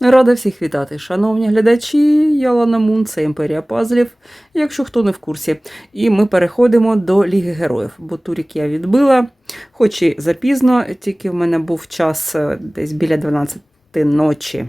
Рада всіх вітати, шановні глядачі. Я Лана Мун, це імперія пазлів, якщо хто не в курсі. І ми переходимо до Ліги Героїв, бо турік я відбила, хоч і запізно, тільки в мене був час е, десь біля 12 ночі.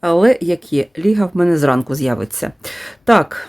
Але як є, Ліга в мене зранку з'явиться. Так.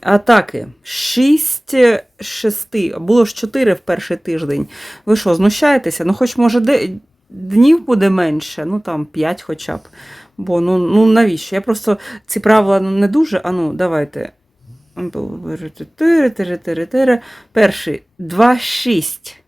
Атаки 6 6. Було ж 4 в перший тиждень. Ви що, знущаєтеся? Ну, хоч може де... днів буде менше, ну там 5 хоча б. Бо ну, ну навіщо? Я просто ці правила ну, не дуже. А ну, давайте. Перший 2, 6.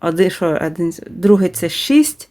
Один, що, один, другий це 6.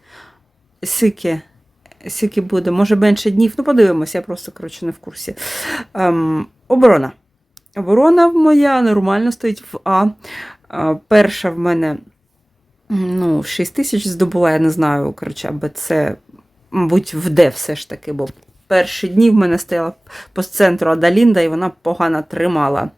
Сики. Скільки буде, може менше днів. Ну, подивимося, я просто, коротше, не в курсі. Ем, оборона. Оборона моя нормально стоїть в А. Е, Перша в мене ну, 6 тисяч здобула, я не знаю, коротше, аби це, мабуть, в Д все ж таки, бо перші дні в мене стояла по центру Адалінда, і вона погано тримала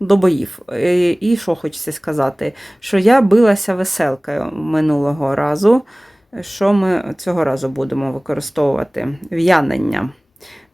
до боїв. І, і що хочеться сказати? Що я билася веселкою минулого разу. Що ми цього разу будемо використовувати? В'янення.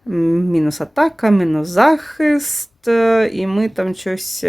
Мінус атака, мінус захист, е, і ми там щось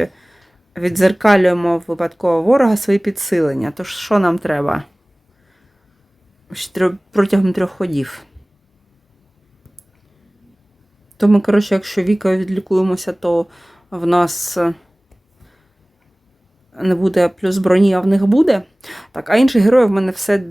відзеркалюємо випадкового ворога свої підсилення. Тож що нам треба? Протягом трьох ходів. То ми, коротше, якщо вікою відлікуємося, то в нас е, не буде плюс броні, а в них буде. Так, а інших героїв в мене все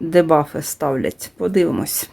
дебафи ставлять. Подивимось.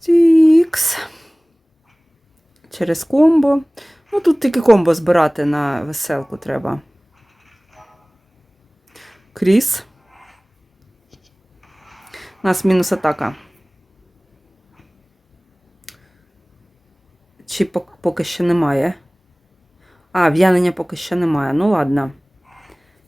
Тікс. Через комбо. Ну, тут тільки комбо збирати на веселку треба. Кріс. У нас мінус атака. Чи поки що немає? А, в'янення поки що немає. Ну ладно.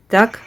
Так.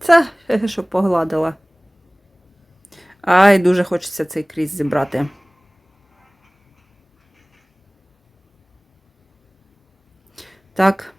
Це, щоб погладила. Ай, дуже хочеться цей кріс зібрати. Так.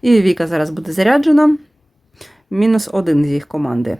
І Віка зараз буде заряджена. Мінус один з їх команди.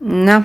На.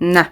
На.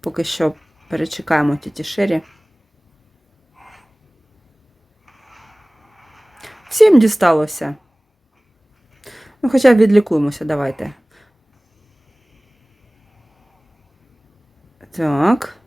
Поки що перечекаємо тіті Шері. Всім дісталося. Ну, хоча б відлікуємося, давайте. Так.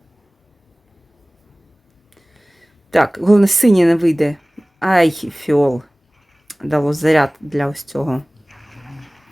Так, головне, синій не вийде. Ай, фіол. Дало заряд для ось цього.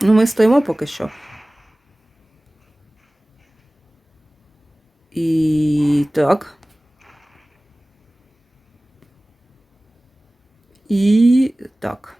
Ну, ми стоїмо поки що. І так. І так.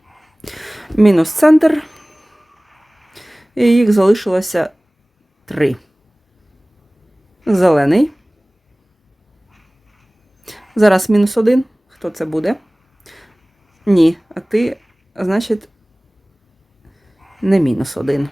Мінус центр. І їх залишилося три. Зелений. Зараз мінус один. Хто це буде? Ні, а ти, значить, не мінус один.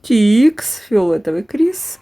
Тікс, фіолетовий кріс.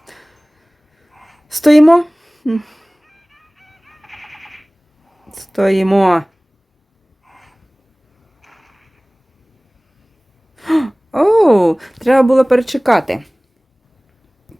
Стоїмо. Стоїмо. О, треба було перечекати.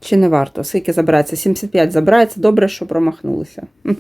Чи не варто? Скільки забирається? 75 забирається. Добре, що промахнулися.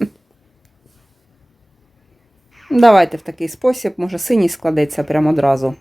Давайте в такий спосіб. Може, синій складеться прямо одразу.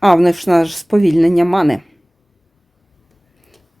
А, в них ж наш сповільнення мани.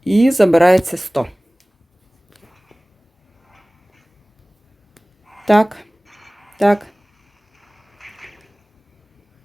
І забирається 100. Так. Так.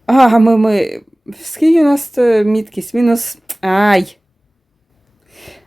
Ага, ми, ми. Скільки у нас е, міткість? Мінус. Ай.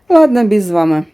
Ладно, без з вами.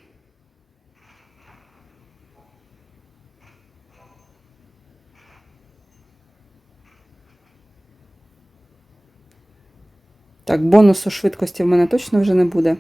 Так, бонусу швидкості в мене точно вже не буде.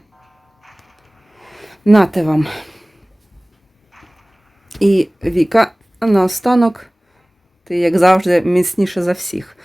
Нате вам. І Віка, наостанок, ти, як завжди, міцніше за всіх.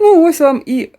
Ну, ось вам і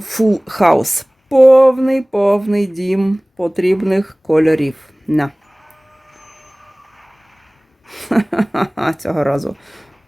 Full House. Повний повний дім потрібних кольорів. На. Цього разу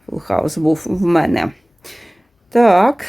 Full House був в мене. Так.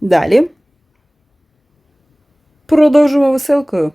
Далі. Продовжуємо веселкою.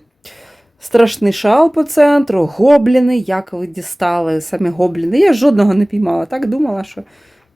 Страшний шал по центру, гобліни, як ви дістали самі гобліни. Я жодного не піймала. Так думала, що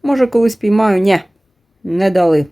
може колись піймаю. Ні, не дали.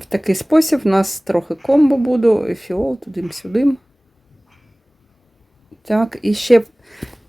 В такий спосіб у нас трохи комбо буде, фіол туди-сюди. Так, і ще,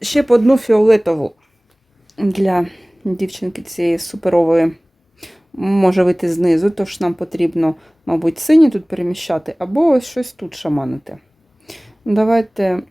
ще б одну фіолетову для дівчинки цієї суперової. Може вийти знизу, тож нам потрібно, мабуть, сині тут переміщати, або ось щось тут шаманити. Давайте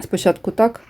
спочатку так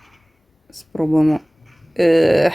спробуємо. Е...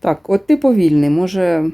Так, от ти повільний, може.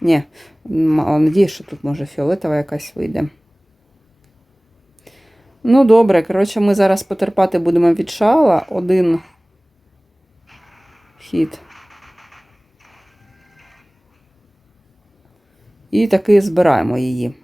Ні, мала надії, що тут може фіолетова якась вийде. Ну, добре, коротше, ми зараз потерпати будемо від шала один хід. І таки збираємо її.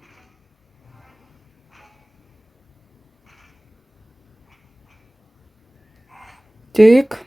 Так.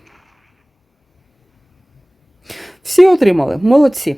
Всі отримали, молодці.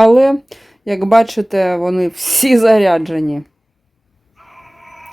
Але, як бачите, вони всі заряджені.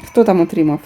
Хто там отримав?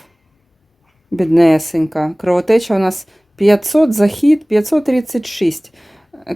Біднесенька. Кровотеча у нас 500 захід, 536.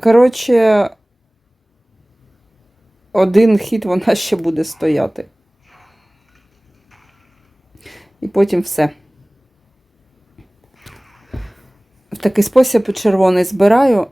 Коротше, один хід вона ще буде стояти. І потім все. В такий спосіб червоний збираю.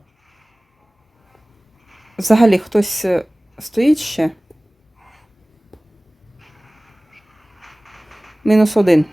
Взагалі хтось е, стоїть ще. Мінус один.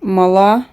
Мала.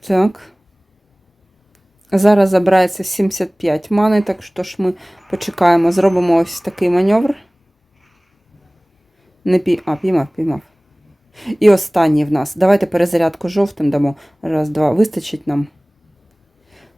Так. Зараз забирається 75 мани, так що ж ми почекаємо. Зробимо ось такий маневр. Не пій... А, піймав, піймав. І останній в нас. Давайте перезарядку жовтим дамо. Раз, два. Вистачить нам.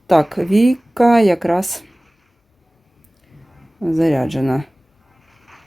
Так, Віка якраз заряджена.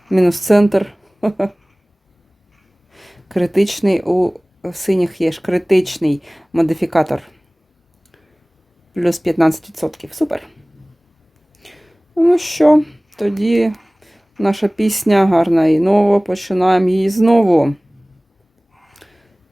Мінус центр. Критичний у синіх є ж критичний модифікатор. Плюс 15%. Супер. Ну що, тоді наша пісня гарна і нова. Починаємо її знову.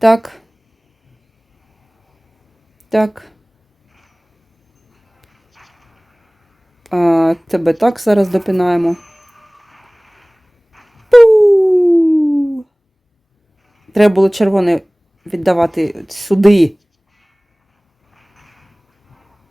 Так. Так. А, тебе так зараз допинаємо. Пу! Треба було червоне віддавати сюди.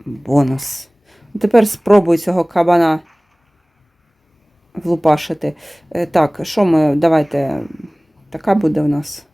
Бонус. Тепер спробуй цього кабана влупашити. Е, Так, що ми, давайте. Така буде в нас.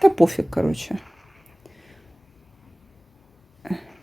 Та пофіг, коротше.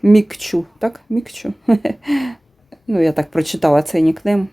Мікчу, так? Мікчу. ну, я так прочитала цей нікнейм.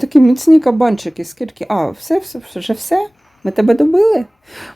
Такі міцні кабанчики, скільки. А, все, все, вже все? Ми тебе добили?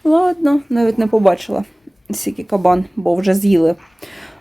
Ладно, навіть не побачила, скільки кабан, бо вже з'їли.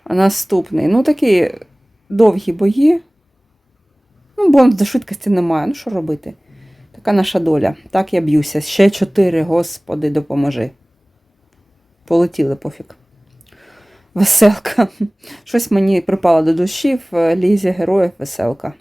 Наступний. Ну, такі довгі бої. Ну, бонус до швидкості немає. Ну, що робити? Така наша доля. Так я б'юся. Ще чотири, господи, допоможи. Полетіли пофіг. Веселка. Щось мені припало до душі в лізі героїв веселка.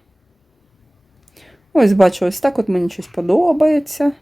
Ось бачу, ось так от мені щось подобається.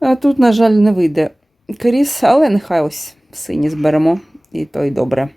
А тут, на жаль, не вийде кріс, але нехай ось сині зберемо, і то й добре.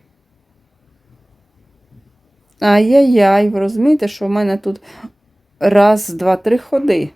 Ай-яй-яй, ви розумієте, що в мене тут раз, два, три ходи.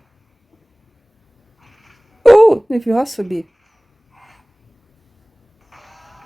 О, ніфіга собі.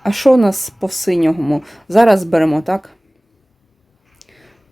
А що у нас по синьому? Зараз беремо, так?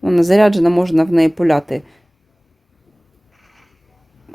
Вона заряджена, можна в неї пуляти.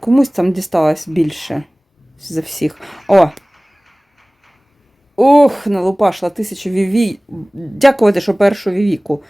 Комусь там дісталось більше за всіх. О! Ох, налупашла тисячу віві. Дякувати, що першу вівіку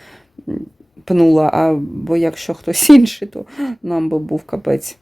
пнула, а бо якщо хтось інший, то нам би був капець.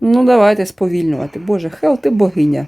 Ну, давайте сповільнювати. Боже, Хел, ти богиня.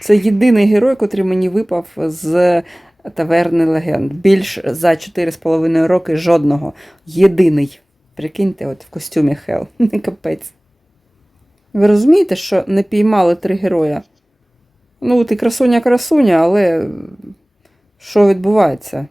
Це єдиний герой, котрий мені випав з таверни легенд. Більш за 4,5 роки жодного. Єдиний. Прикиньте, от в костюмі Хел. Не капець. Ви розумієте, що не піймали три героя? Ну, ти красуня-красуня, але що відбувається?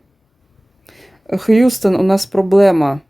Х'юстон, у нас проблема.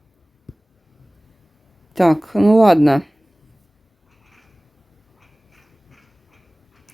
Так, ну ладно.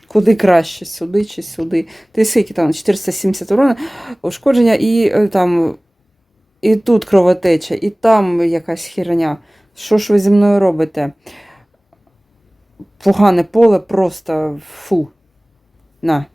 Куди краще? Сюди чи сюди? Ти скільки там? 470 урона, ушкодження і е, там. І тут кровотеча, і там якась херня. Що ж ви зі мною робите? Погане поле просто фу. На.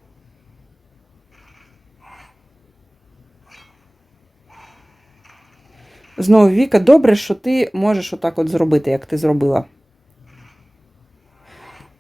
Знову Віка, добре, що ти можеш отак от зробити, як ти зробила.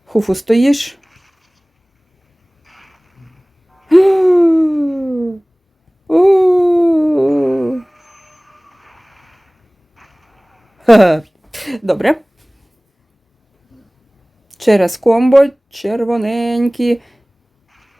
Хуфу стоїш. Добре. Через комбо червоненькі.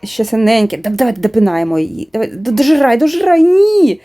Ще синенькі. Давайте допинаємо її. Давай, дожирай, дожирай. Ні.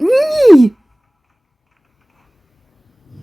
Ні.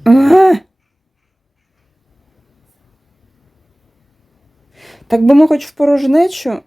Ага. Так би ми хоч в порожнечу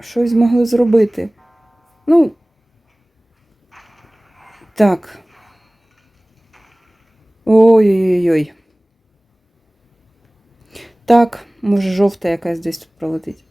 щось змогли зробити. Ну. Так. Ой-ой-ой. Так, може жовта якась десь тут пролетить.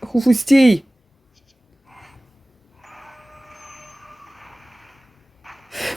Хуфустій!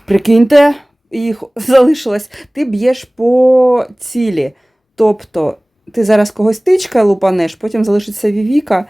Прикиньте, їх залишилось. Ти б'єш по цілі. Тобто, ти зараз когось тичка лупанеш, потім залишиться Вівіка.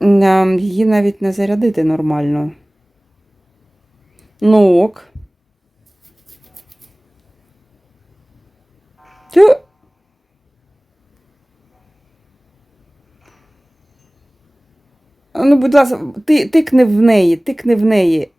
Ем, Її навіть не зарядити нормально. Ну ок. Тю. Ну, будь ласка, ти, тикни в неї, тикни в неї.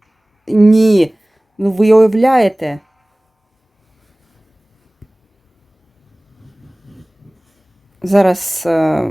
Ні. Ну ви уявляєте? Зараз. Е...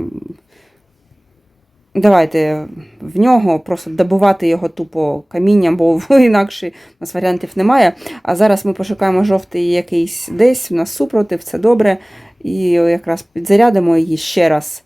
Давайте в нього просто добувати його тупо камінням, бо інакше у нас варіантів немає. А зараз ми пошукаємо жовтий якийсь десь, у нас супротив, це добре. І якраз підзарядимо її ще раз.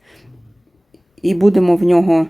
І будемо в нього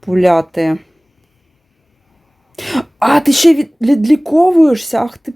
пуляти. А, ти ще відліковуєшся? Ах ти.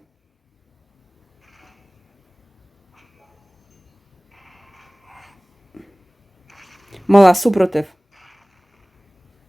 Мала, супротив.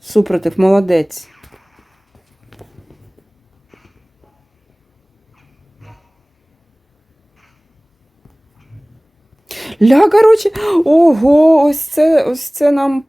Супротив, молодець. Ля, короче, ого, ось це, ось це нам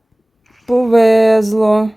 повезло.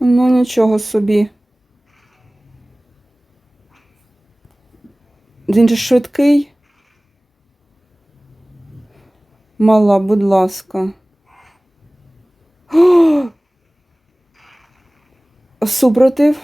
Ну, нічого собі. Він же швидкий. Мала, будь ласка. О! Супротив.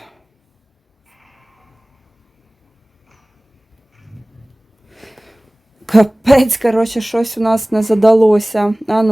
Капець, коротше, щось у нас не задалося. А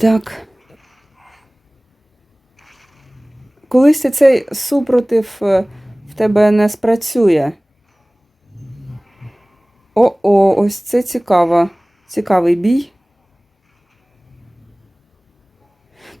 Так. Колись цей супротив е, в тебе не спрацює. О-о, ось це цікаво. Цікавий бій.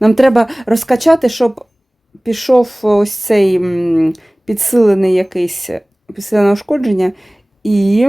Нам треба розкачати, щоб пішов ось цей підсилений якийсь підсилене ушкодження і.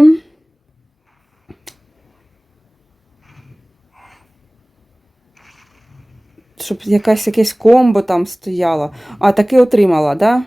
Щоб якась якесь комбо там стояло. А, таки отримала, да?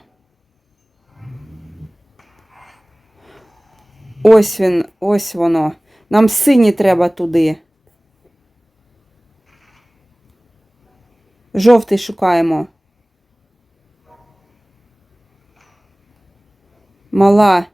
Ось він, ось воно. Нам синій треба туди. Жовтий шукаємо. Мала.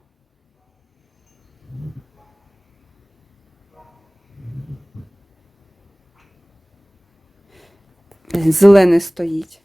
Зелений стоїть.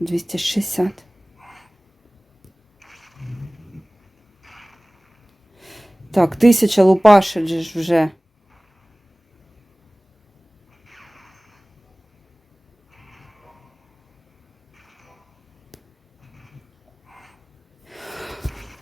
260. Так, тисяча лупашить ж вже.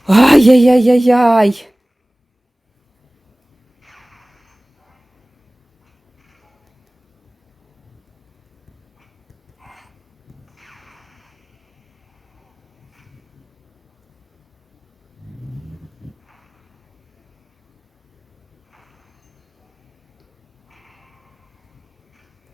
Ай-яй-яй-яй-яй.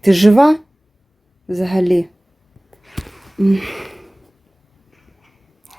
Ти жива? Взагалі?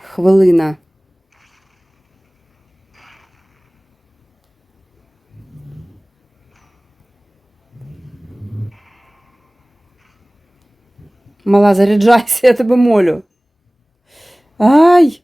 Хвилина. Мала, заряджайся, я тебе молю. Ай!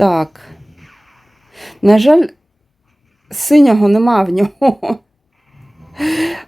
Так. На жаль, синього нема в нього.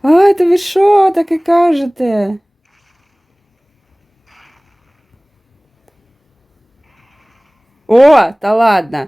Ай, то ви що таке кажете? О, та ладно.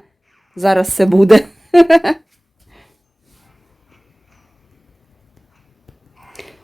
Зараз все буде.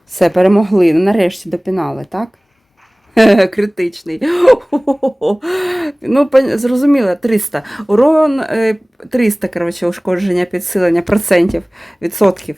Все, перемогли. Ну, нарешті допінали, так? Критичний. Ну, зрозуміло, 300. Урон е, 300, коротше, ушкодження підсилення процентів, відсотків.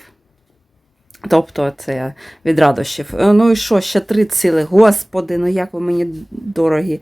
Тобто це від радощів. Е, Ну і що, ще 3 ціли. Господи, ну як ви мені дорогі.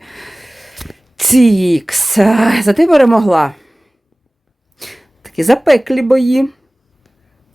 Цікс. Зате перемогла. Такі запеклі бої.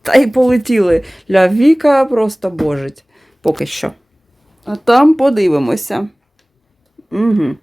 Та й полетіли. Для Віка просто божить. Поки що. А там подивимося. Угу.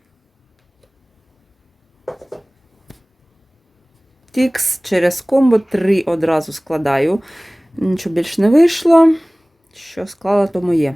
Тікс через комбо 3 одразу складаю. Нічого більш не вийшло. Що склала, то моє.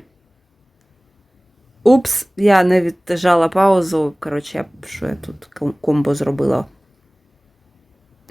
Упс, я не відтежала паузу. Коротше, що я тут комбо зробила.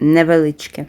Невеличке.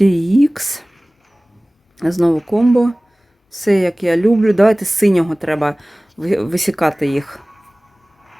TX. Знову комбо. Все, як я люблю. Давайте з синього треба висікати їх.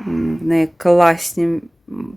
В неї класні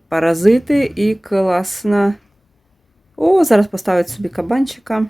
паразити і класна. О, зараз поставить собі кабанчика.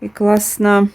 І класна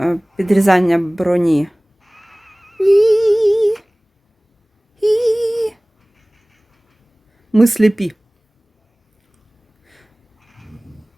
е, підрізання броні. Ми сліпі.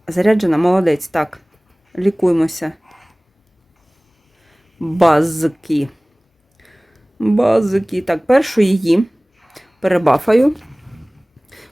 Заряджена, молодець. Так. Лікуємося. Базки. Базки. Так, першу її перебафаю.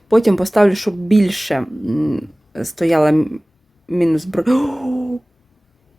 Потім поставлю, щоб більше стояла мінус бро.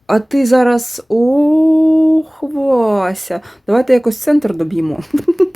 А ти зараз. Ох, Вася. Давайте якось центр доб'ємо.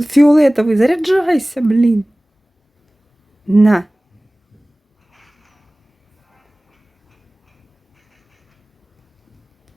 Фіолетовий, заряджайся, блін. На.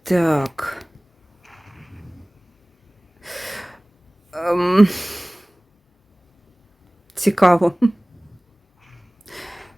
Так. Ем... Цікаво.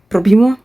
Проб'ємо.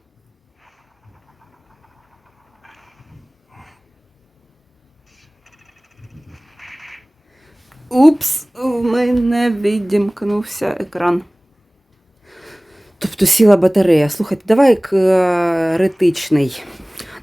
Упс, у мене відімкнувся екран. Тобто сіла батарея. Слухайте, давай критичний.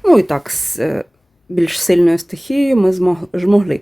Ну і так, з е, більш сильною стихією ми змог- змогли.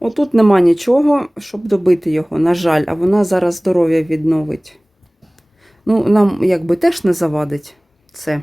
Отут нема нічого, щоб добити його, на жаль, а вона зараз здоров'я відновить. Ну, нам якби теж не завадить це.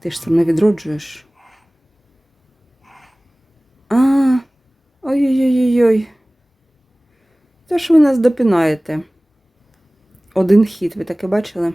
Ти ж там не відроджуєш. А, ой-ой-ой-ой. Та ж ви нас допінаєте. Один хід, ви таке бачили?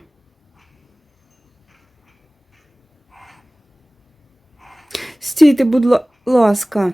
Стійте, будь ласка.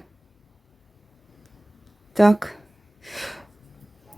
Так.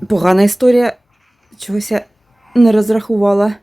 Погана історія Чогось я не розрахувала.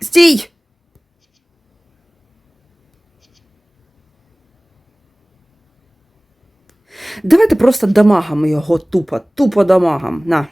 Стій! Давайте просто дамагам його тупо, тупо дамагам. На.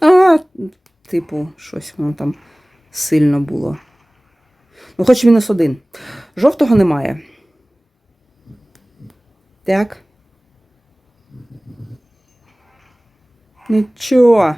А, типу, щось воно там сильно було. Ну, хоч мінус один. Жовтого немає. Так. Нічого.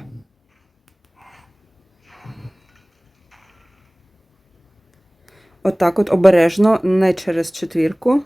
Отак от обережно, не через четвірку.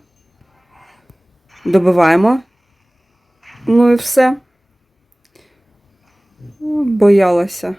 Добиваємо. Ну і все. Боялася.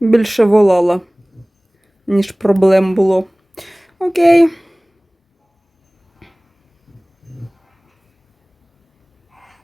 Більше волала, ніж проблем було. Окей.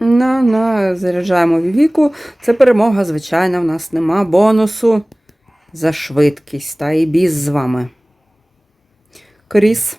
На, на, заряджаємо Вівіку. Це перемога, звичайно, в нас нема бонусу за швидкість. Та і біз з вами. Кріс.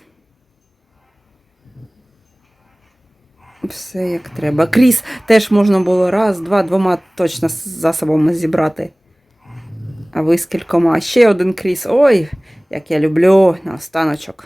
Все як треба. Кріс теж можна було раз, два, двома точно засобами зібрати. А ви з кількома. Ще один кріс. Ой, як я люблю на останочок.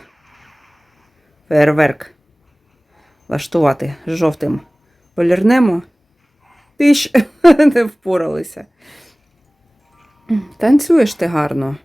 Фейерверк. Влаштувати жовтим. Полірнемо. Ти ж не впоралися. Танцюєш ти гарно.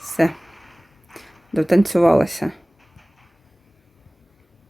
Все. Дотанцювалася.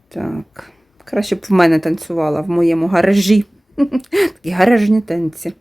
Так. Краще б в мене танцювала в моєму гаражі. Такі гаражні танці.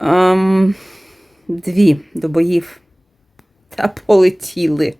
Ем, дві до боїв. Та полетіли.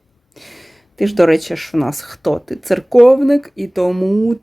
Ти ж, до речі, ж у нас хто? Ти церковник, і тому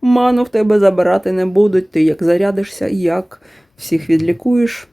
ману в тебе забирати не будуть. Ти як зарядишся, як всіх відлікуєш.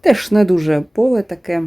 Теж не дуже поле таке.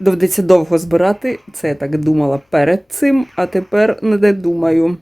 Доведеться довго збирати. Це я так думала перед цим, а тепер не думаю.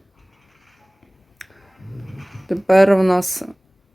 Тепер у нас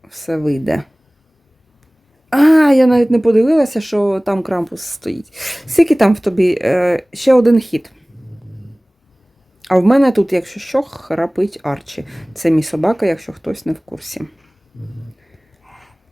все вийде. А, я навіть не подивилася, що там крампус стоїть. Скільки там в тобі е, ще один хід. А в мене тут, якщо що, храпить Арчі. Це мій собака, якщо хтось не в курсі.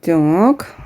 Так.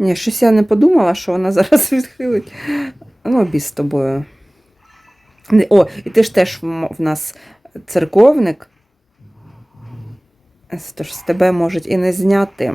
Ні, щось я не подумала, що вона зараз відхилить. Ну, біс з тобою. О, і ти ж теж в нас церковник. Тож з тебе можуть і не зняти.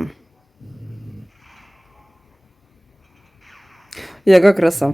Яка краса.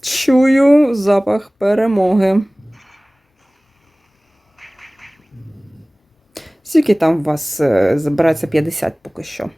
Чую запах перемоги. Скільки там у вас е, забирається 50 поки що?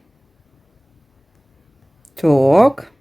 Так.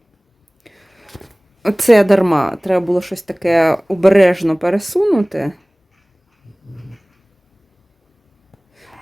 Оце дарма. Треба було щось таке обережно пересунути.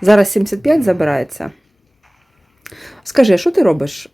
Зараз 75 забирається. Скажи, що ти робиш?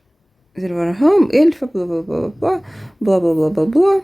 Зірваргам, ельфа, бла-бла-бла-бла, бла-бла-бла-бла-бла.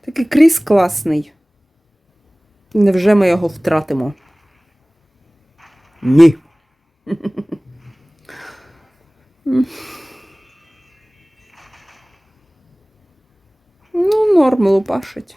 Такий кріс класний. Невже ми його втратимо? Ні. Ну, норм лупашить.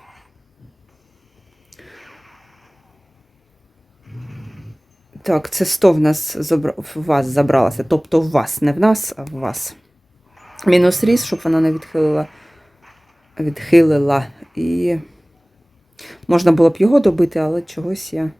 Так, це 100 в нас забра... в вас забралося. Тобто в вас, не в нас, а в вас. Мінус ріс, щоб вона не відхилила. Відхилила. І можна було б його добити, але чогось я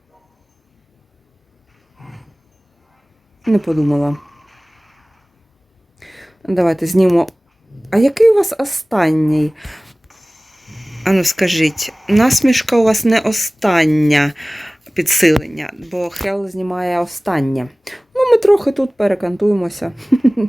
не подумала. Давайте знімемо. А який у вас останній? Ану, скажіть, насмішка у вас не остання підсилення, бо Хел знімає останнє. Ну, ми трохи тут перекантуємося.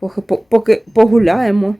Поки, поки погуляємо.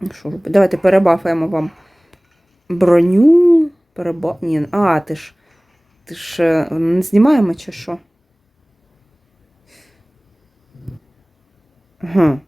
Ну, Що робити? Давайте перебафаємо вам броню. Переба... Ні, а, ти ж. Ти ж не знімаємо чи що? Ага.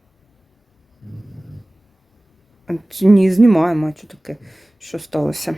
Ні, знімаємо, що таке? Що сталося?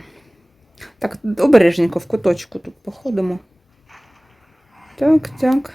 Так, обережненько в куточку тут походимо. Так, так.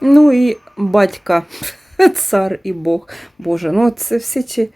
Ну і батька, цар і Бог. Боже, ну це всі ці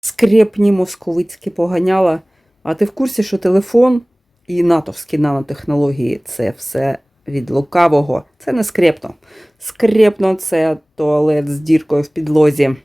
скрепні московицькі поганяла. А ти в курсі, що телефон і натовські нанотехнології це все від лукавого. Це не скрепно. Скрепно це туалет з діркою в підлозі.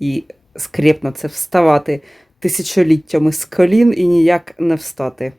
І скрепно це вставати тисячоліттями з колін і ніяк не встати.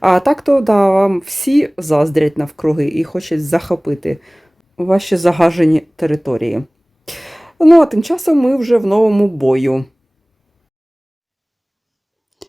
А так то да, вам всі заздрять навкруги і хочуть захопити ваші загажені території. Ну, а тим часом ми вже в новому бою.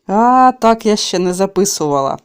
А, так я ще не записувала.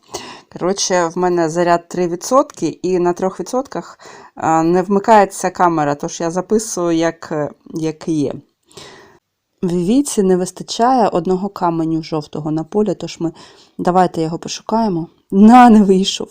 Коротше, в мене заряд 3%, і на 3% не вмикається камера, тож я записую, як, е, як є. Віці не вистачає одного каменю жовтого на полі, тож ми давайте його пошукаємо. На, не вийшов.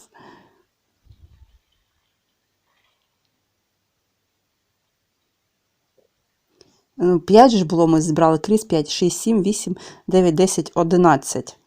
Ну, 5 ж було, ми збрали крізь 5, 6, 7, 8, 9, 10, 11.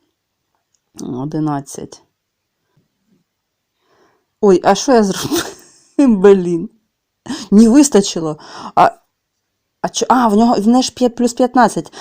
11. Ой, а що я зробив? Блін. Не вистачило. А, а, чо- а в нього в неї ж 5 плюс 15.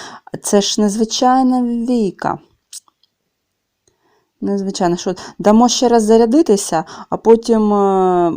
Це ж незвичайна віка. Незвичайно, що дамо ще раз зарядитися, а потім. е,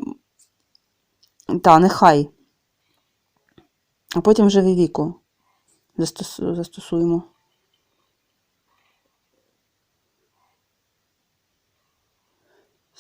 Та, нехай. А потім вже віку застосуємо.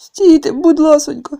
Стійте, будь ласонька.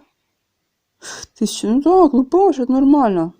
Ти що, ну так, лупаш, нормально.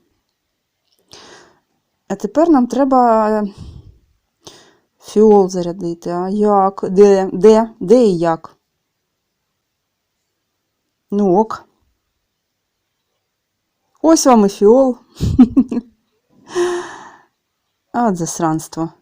А тепер нам треба е, фіол зарядити. А як? Де? Де? Де і як? Ну ок. Ось вам і фіол. А, от засранство.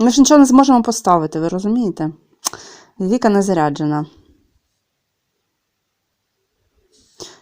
Ми ж нічого не зможемо поставити, ви розумієте? Віка не заряджена.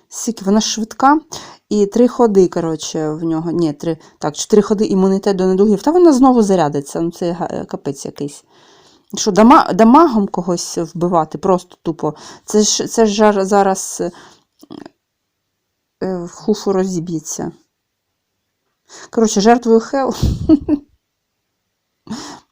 Скільки вона швидка. І три ходи, коротше, в нього. Ні, три. Так, чотири ходи імунітет до недугів. Та вона знову зарядиться. Ну, це капець якийсь. Що, дама, дамагом когось вбивати, просто тупо. Це ж, це ж зараз е, е, в хуфу розіб'ється. Коротше, жертвую Хел.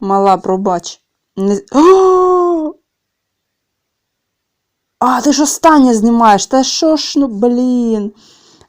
Мала, пробач. Не... А, ти ж останнє знімаєш. Та що ж, ну, блін.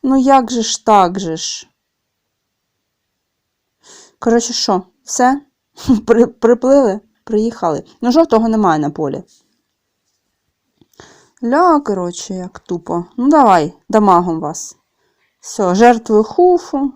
Ну як же ж так же ж? Коротше, що, все? При, приплили? Приїхали. Ну, жовтого немає на полі. Ля, коротше, як тупо. Ну, давай, дамагом вас. Все, жертвую хуфу.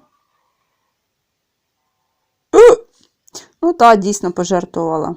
Ну, та, дійсно пожертвувала.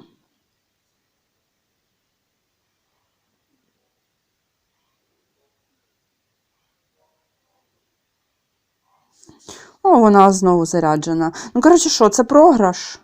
О, вона знову заряджена. Ну, коротше, що, це програш.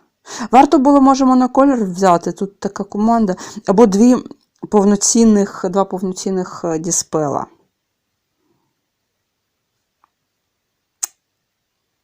Варто було, може, моноколір взяти. Тут така команда. Або дві повноцінних, два повноцінних е, діспела.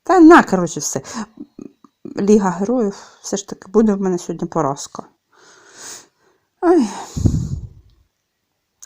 Та на, коротше, все. Ліга героїв, все ж таки буде в мене сьогодні поразка. Ой.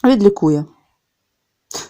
Відлікує.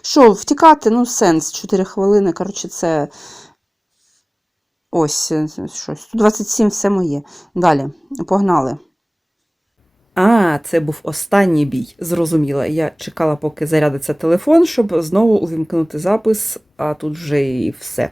Що, втікати, ну, сенс, 4 хвилини, коротше, це. Ось, щось. 127 все моє. Далі, погнали. А, це був останній бій. Зрозуміла. Я чекала, поки зарядиться телефон, щоб знову увімкнути запис, а тут вже і все.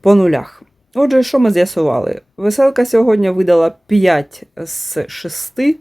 По нулях. Отже, що ми з'ясували? Веселка сьогодні видала 5 з 6 е,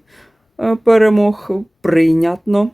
перемог. Прийнятно.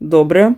Добре.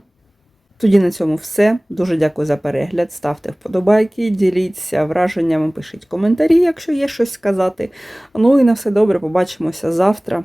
Тоді на цьому все. Дуже дякую за перегляд. Ставте вподобайки, діліться враженнями, пишіть коментарі, якщо є щось сказати. Ну і на все добре, побачимося завтра.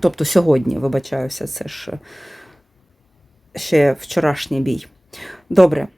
Тобто сьогодні, вибачаюся, це ж е, ще вчорашній бій. Добре.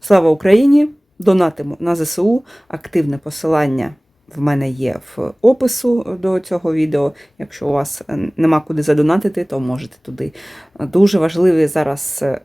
Слава Україні! Донатимо на ЗСУ. Активне посилання в мене є в опису до цього відео. Якщо у вас е, нема куди задонатити, то можете туди. Дуже важливе зараз е,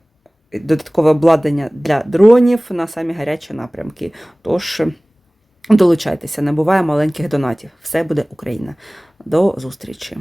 додаткове обладнання для дронів на самі гарячі напрямки. Тож е, долучайтеся, не буває маленьких донатів. Все буде Україна. До зустрічі!